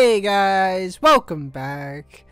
Hey guys, welcome back.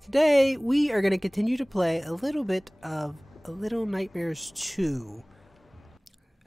Today we are going to continue to play a little bit of Little Nightmares 2.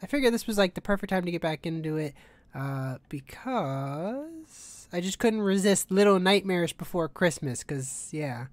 I figured this was like the perfect time to get back into it uh, because I just couldn't resist Little Nightmares before Christmas because, yeah,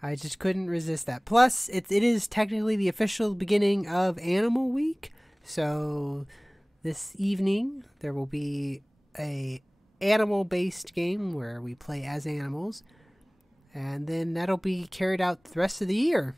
I just couldn't resist that. Plus, it, it is technically the official beginning of Animal Week, so this evening there will be a animal based game where we play as animals and then that'll be carried out the rest of the year.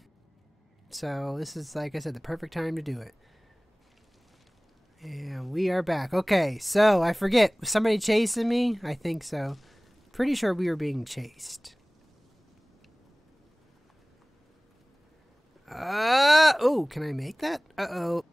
So this is like i said the perfect time to do it. And we are back. Okay so i forget. Was somebody chasing me? I think so. Pretty sure we were being chased. Uh oh can i make that? Uh-oh.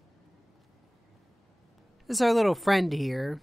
This is our little friend here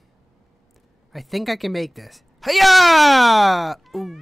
I think I can make this. Hiya! Ooh.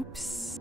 Oops.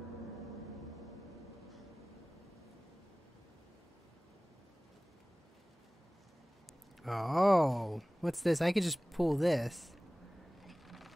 Oh, what's this? I could just pull this.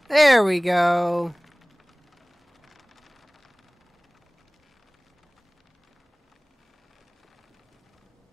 There we go.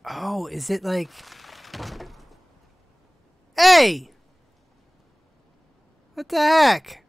Oh, is it like... Hey! What the heck?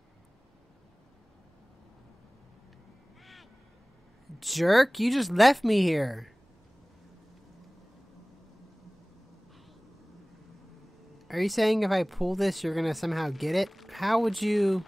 Jerk, you just left me here. Are you saying if I pull this, you're gonna somehow get it? How would you...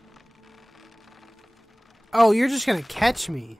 Oh, you're just gonna catch me.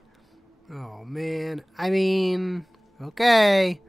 Oh, man. I mean... Okay.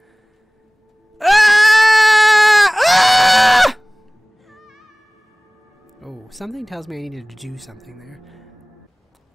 Something tells me I needed to do something there.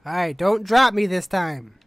Alright, don't drop me this time.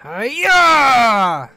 Hiya!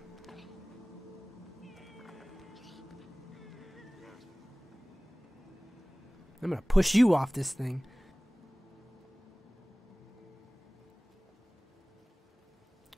I'm gonna push you off this thing.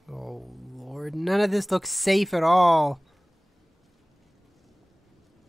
Oh, Lord. None of this looks safe at all.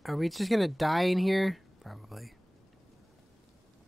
Are we just gonna die in here? Probably.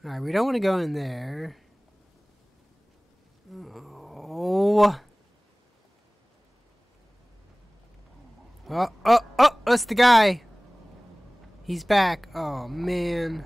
Alright, we don't want to go in there. Oh. Oh, oh, oh, that's the guy. He's back. Oh, man.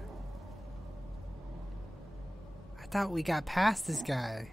I thought we got past this guy.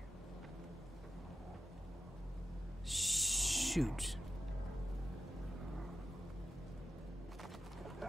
Shoot.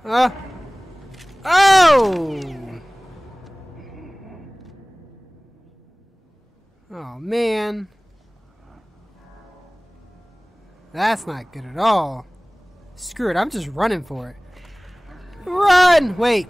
Ah! Oh! Oh, man. That's not good at all. Screw it, I'm just running for it. Run! Wait.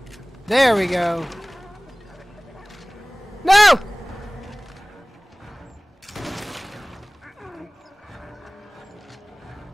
There we go. No!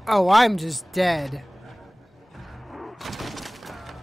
Oh, I'm just dead.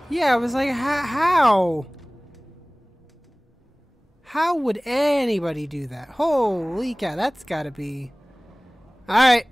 Yeah, I was like, how? How would anybody do that? Holy cow, that's gotta be... Alright.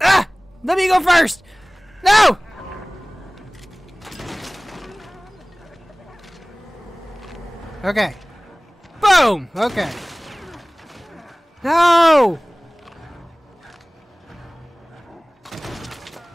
Ah! Let me go first! No! Okay. Boom! Okay. No!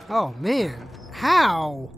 Oh, man. How?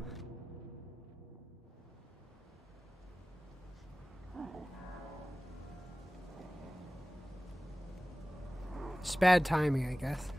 It's bad timing, I guess.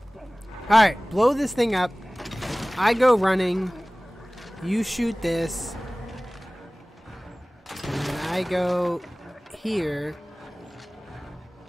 Alright, blow this thing up. I go running. You shoot this. And I go here.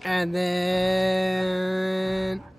And then...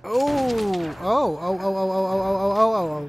Oh! Oh! Oh, oh, oh, oh, oh, oh, oh, oh, oh,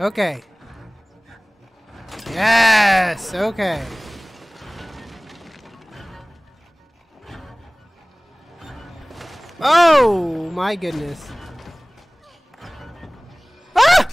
oh. Okay. Yes! Okay. Oh my goodness. Ah!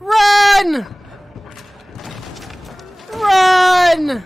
Run! Run!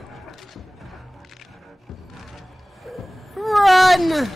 Run!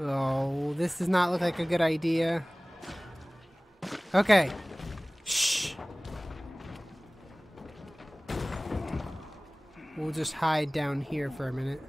Oh, this does not look like a good idea. Okay. Shh. We'll just hide down here for a minute.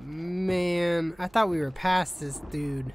Man, I thought we were past this dude.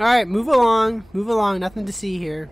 Alright, move along. Move along. Nothing to see here.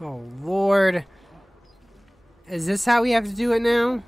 Oh, Lord. Is this how we have to do it now?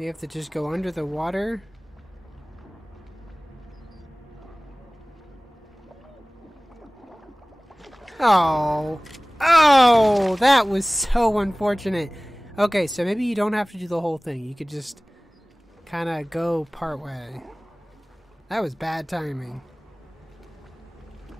We have to just go under the water? Oh. Oh, that was so unfortunate. Okay, so maybe you don't have to do the whole thing. You could just kind of go part way. That was bad timing.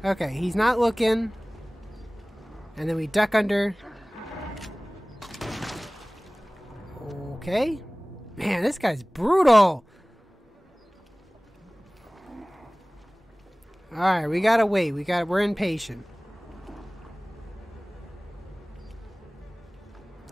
Okay, he's not looking. And then we duck under. Okay. Man, this guy's brutal. Alright, we gotta wait. We got we're impatient.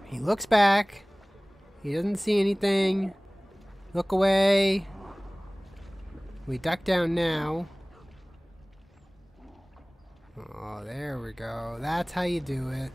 He looks back. He doesn't see anything. Look away. We duck down now. Oh, there we go. That's how you do it.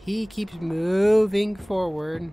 He keeps moving forward.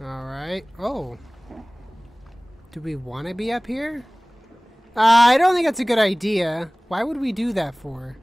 Alright. Oh. Do we want to be up here? Uh, I don't think that's a good idea. Why would we do that for?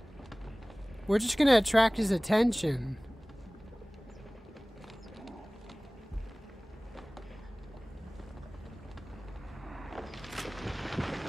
We're just going to attract his attention.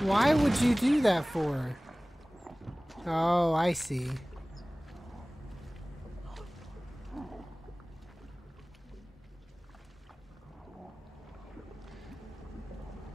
Why would you do that for? Oh, I see.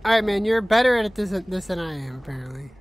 Alright, man, you're better at this, this than I am, apparently.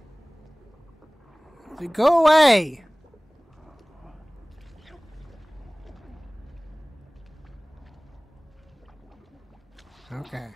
Go away! Okay.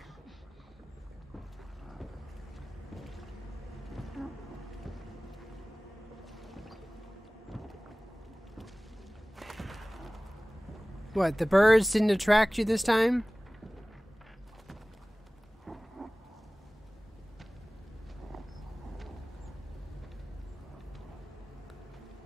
What, the birds didn't attract you this time?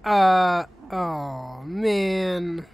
Uh, oh man.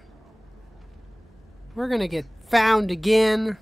We're gonna get found again.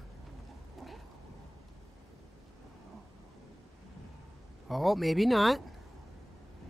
Oh, maybe not.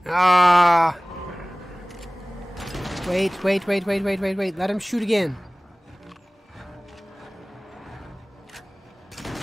Ah. Wait, wait, wait, wait, wait, wait, wait. Let him shoot again.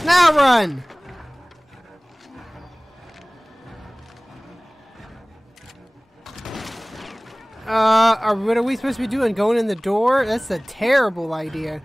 Now run! Uh, are, what are we supposed to be doing? Going in the door? That's a terrible idea.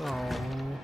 Oh.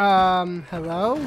Um, hello?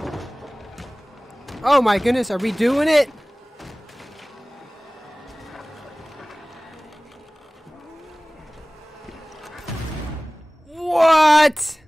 Oh my goodness, are we doing it? What?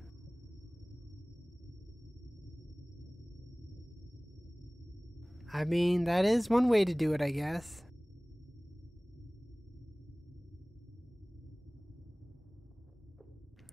I mean, that is one way to do it, I guess.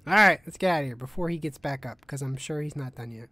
Alright, let's get out of here before he gets back up, because I'm sure he's not done yet.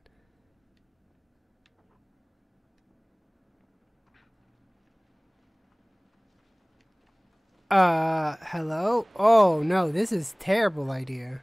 Uh, hello? Oh, no, this is terrible idea.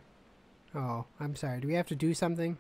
Oh, I'm sorry. Do we have to do something?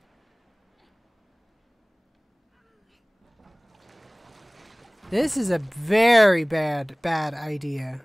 This is a very bad, bad idea.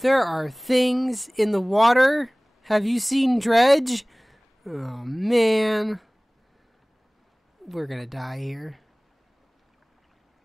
There are things in the water. Have you seen Dredge? Oh, man. We're gonna die here.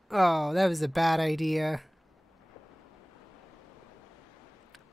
Oh, that was a bad idea.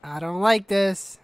I don't like this.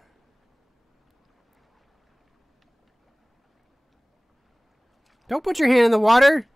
Don't put your hand in the water.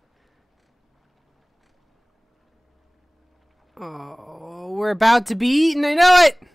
Oh, we're about to be eaten. I know it.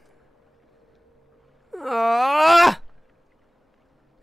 Ah!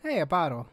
Hey, a bottle.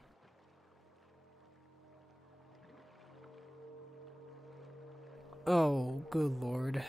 Oh, good lord.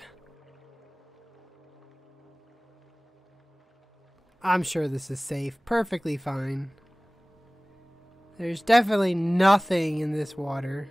I'm sure this is safe. Perfectly fine. There's definitely nothing in this water.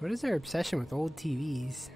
What is their obsession with old TVs?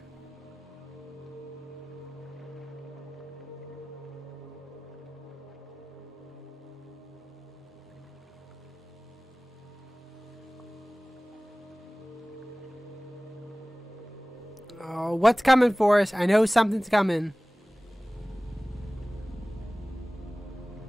What's coming for us? I know something's coming.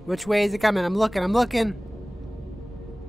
Which way is it coming? I'm looking, I'm looking.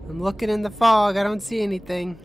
I'm looking in the fog. I don't see anything.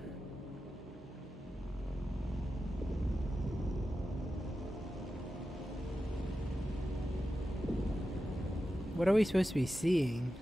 What are we supposed to be seeing?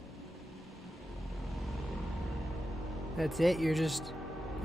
That's it? You're just...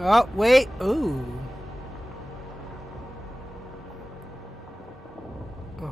Oh, wait! Ooh.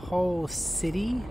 Whole city?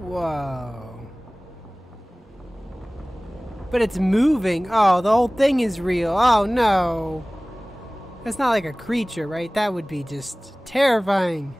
Whoa. But it's moving. Oh, the whole thing is real. Oh, no. That's not like a creature, right? That would be just terrifying.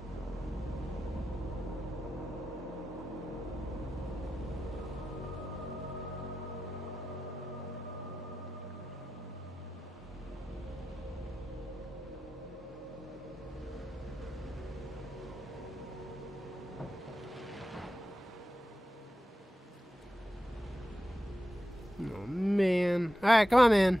Alright, come on, man.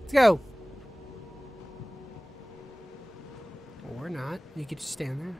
Let's go. Or not. You could just stand there.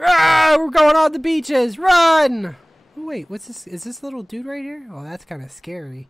Ah, we're going on the beaches. Run! Oh, wait, what's this? Is this little dude right here? Oh, that's kind of scary.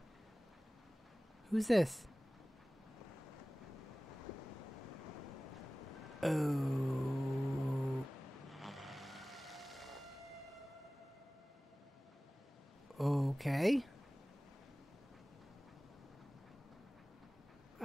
Who's this? Oh. Okay.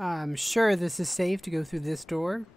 I'm sure this is safe to go through this door.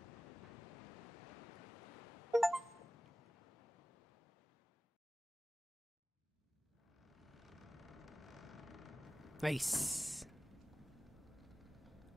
Nice.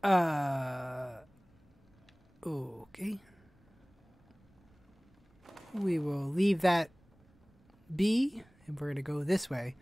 Uh. Okay. We will leave that be, and we're gonna go this way.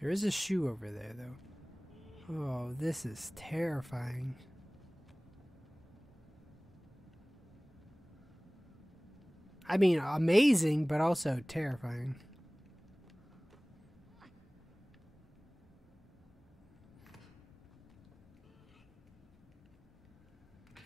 There is a shoe over there, though. Oh, this is terrifying. I mean, amazing, but also terrifying.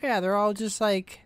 Yeah, they're all just like...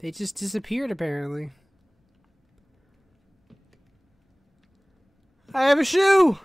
They just disappeared, apparently. I have a shoe!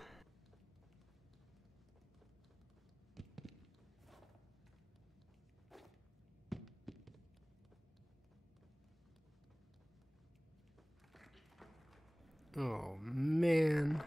Oh, man.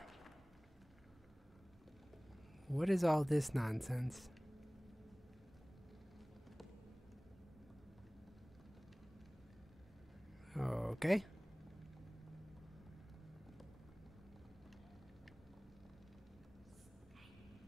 What is all this nonsense? Okay.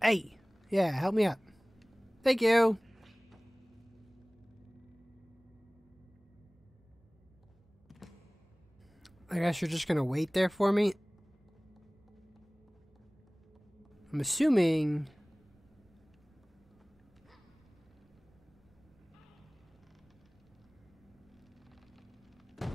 Hey! Yeah, help me up. Thank you! I guess you're just gonna wait there for me? I'm assuming...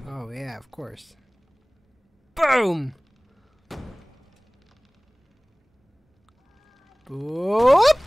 Oh, yeah, of course. Boom! Boop!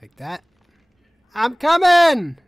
Like that. I'm coming!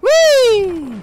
Whee!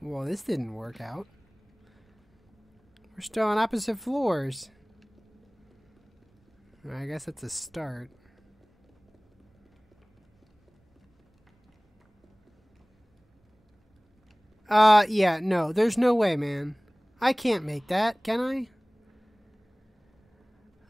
Well, this didn't work out. We're still on opposite floors. I guess that's a start. Uh, yeah, no, there's no way, man. I can't make that, can I?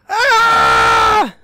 Ah!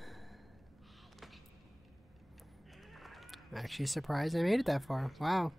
I'm actually surprised I made it that far. Wow.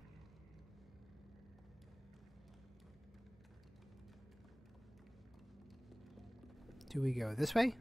Do we go this way?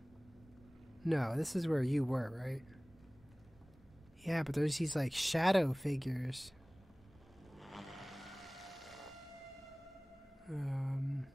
No, this is where you were, right? Yeah, but there's these like shadow figures. Um.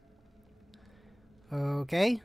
Okay.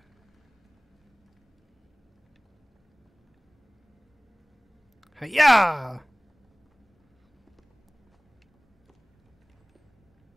Hiya!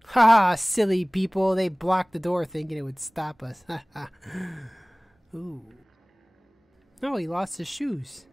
Ha! silly people. They blocked the door thinking it would stop us. Ooh. No, he lost his shoes.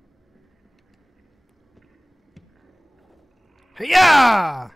Hiya!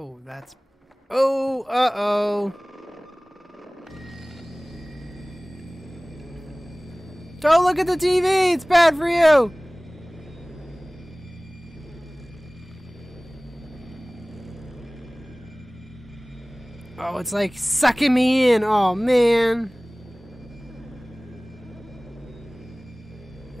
Oh, that's... Oh, uh-oh. Don't look at the TV! It's bad for you! Oh, it's like sucking me in. Oh, man.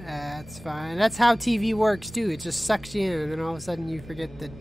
That's fine. That's how TV works, too. It just sucks you in, and then all of a sudden you forget that...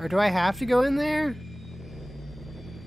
Or do I have to go in there?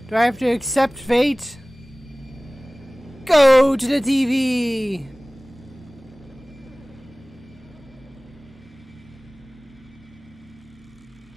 Do I have to accept fate? Go to the TV!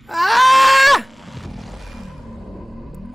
Ah!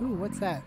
Ooh, what's that?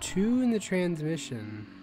Two in the transmission.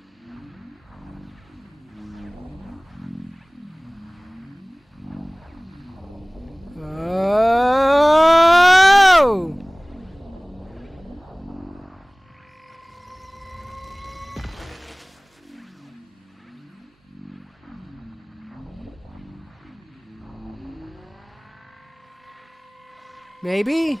Maybe?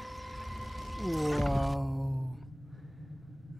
Whoa.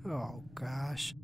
Oh, gosh.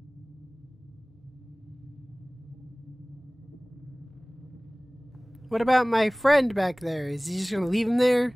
What about my friend back there? Is he just gonna leave him there?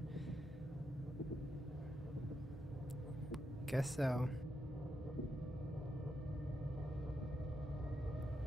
Guess so.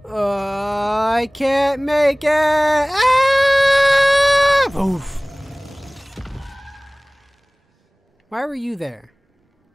Uh, I can't make it! Ah! Oof. Why were you there?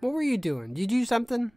What were you doing? Did you do something?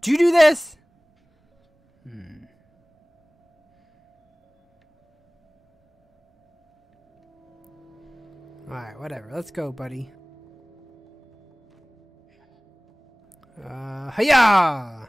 Did you do this? Hmm. Alright, whatever. Let's go, buddy. Uh, hiya!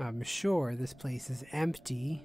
I'm sure this place is empty.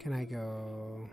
Can I go?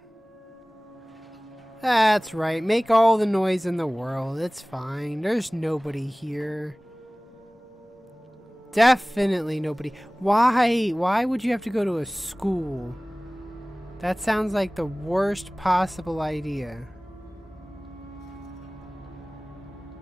That's right. Make all the noise in the world. It's fine. There's nobody here. Definitely nobody. Why? Why would you have to go to a school? That sounds like the worst possible idea.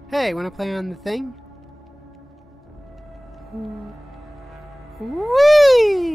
Hey, wanna play on the thing? Whee!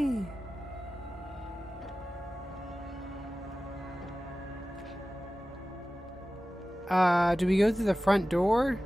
Uh, do we go through the front door?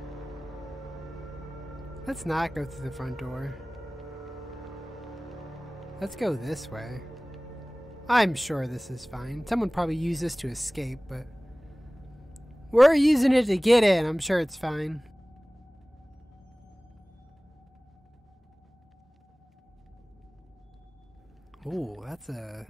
Let's not go through the front door. Let's go this way. I'm sure this is fine. Someone probably used this to escape, but... We're using it to get in. I'm sure it's fine. Ooh, that's a...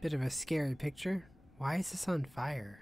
Bit of a scary picture. Why is this on fire?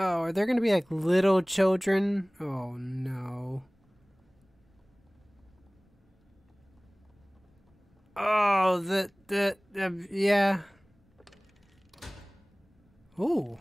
Oh, are there going to be like little children? Oh no. Oh, the, the, the yeah. Ooh.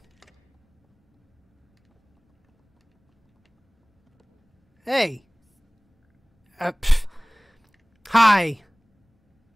Hey. Uh, pff. Hi.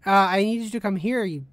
Uh, I need you to come here, you...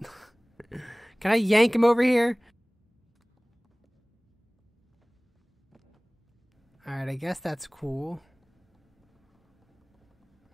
Can I yank him over here? Alright, I guess that's cool.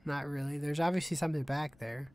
Not really. There's obviously something back there.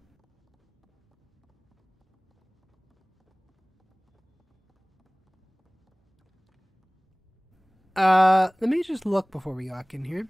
Uh, let me just look before we walk in here. In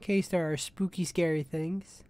case there are spooky, scary things.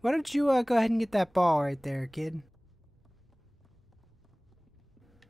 Why don't you uh, go ahead and get that ball right there, kid?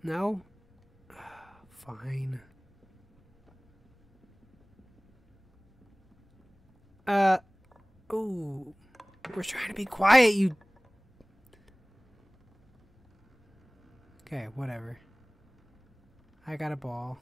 No? Fine. Uh, ooh. We're trying to be quiet, you Okay, whatever. I got a ball.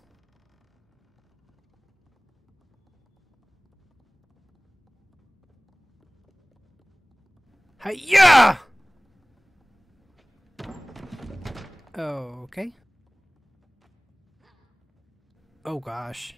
Hiya! Okay. Oh gosh.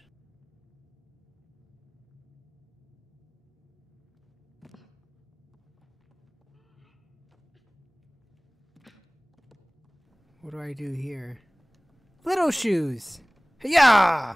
What do I do here? Little shoes! Yeah!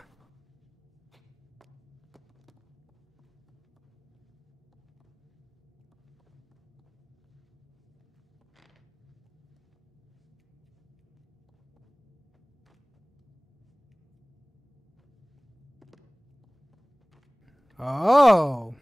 Oh!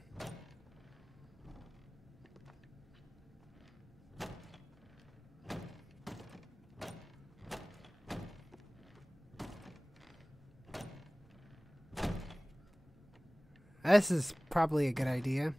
This is probably a good idea.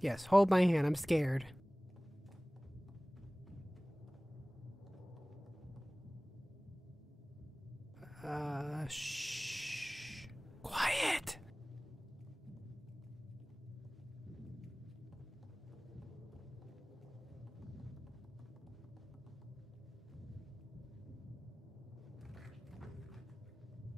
Yes, hold my hand. I'm scared. Uh, shh. Quiet.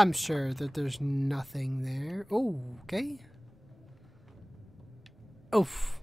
I'm sure that there's nothing there. Oh, okay. Oof.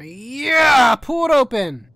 Yeah! Pull it open!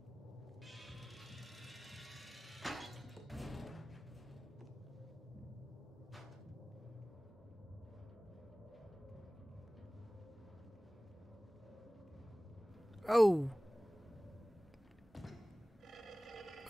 Oh,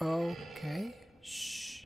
Okay. Shh.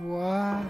What?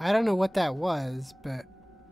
I don't know what that was, but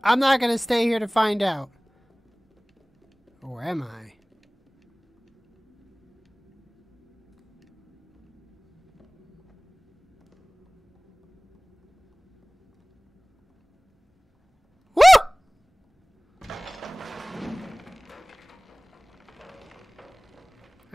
I'm not going to stay here to find out. Or am I?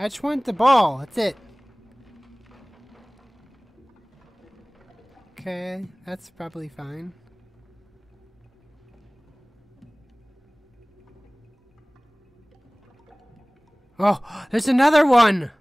I just want the ball. That's it. Okay, that's probably fine. Oh, there's another one!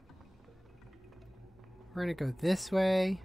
We're gonna go this way.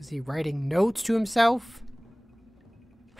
Is he writing notes to himself?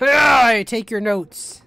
I take your notes.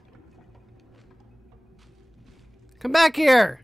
Come back here!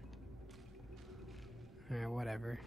Alright, whatever.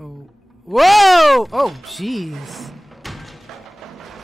Oh. Whoa! Oh, jeez.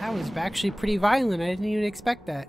That was actually pretty violent. I didn't even expect that.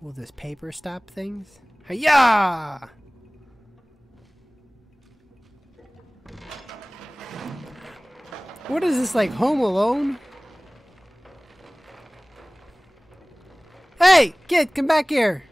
Will this paper stop things? Hiya! What is this, like Home Alone? Hey, kid, come back here.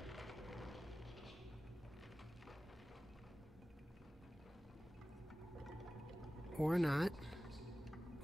Or not.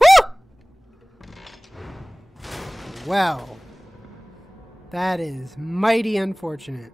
Woo! Well, that is mighty unfortunate.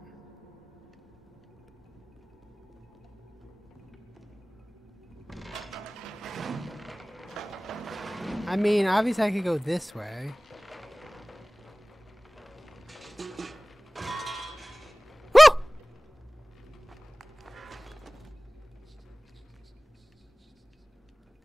I mean, obviously I could go this way.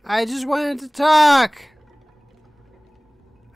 I just wanted to talk!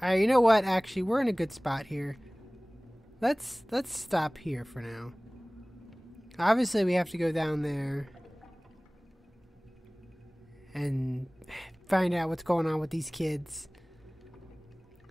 Alright, you know what? Actually, we're in a good spot here. Let's let's stop here for now. Obviously, we have to go down there and find out what's going on with these kids.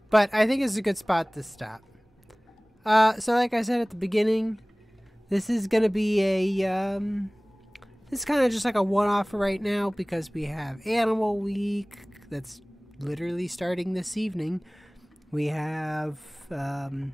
But I think it's a good spot to stop. Uh, so like I said at the beginning, this is going to be a, um, this is kind of just like a one-off right now because we have Animal Week that's literally starting this evening. We have, um,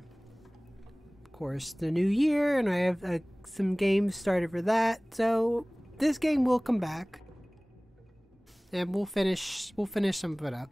of course, the new year, and I have uh, some games started for that. So this game will come back and we'll finish we'll finish some of it up.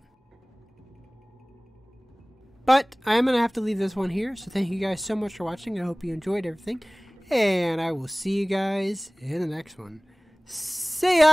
But I'm gonna have to leave this one here. So thank you guys so much for watching. I hope you enjoyed everything, and I will see you guys in the next one. See ya.